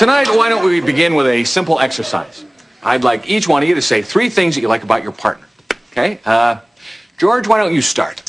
Tonight, why don't we begin with a simple exercise? I'd like each one of you to say three things that you like about your partner. Okay? Uh, George, why don't you start?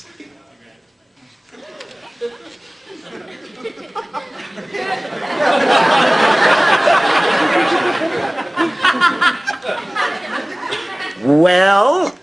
Well,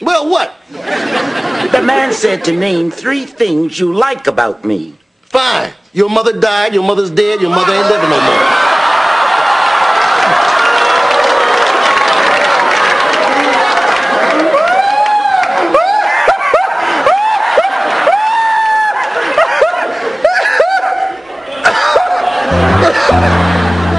Well, what? the man said to name three things you like about me. Fine. Your mother died, your mother's dead, your mother ain't living no more.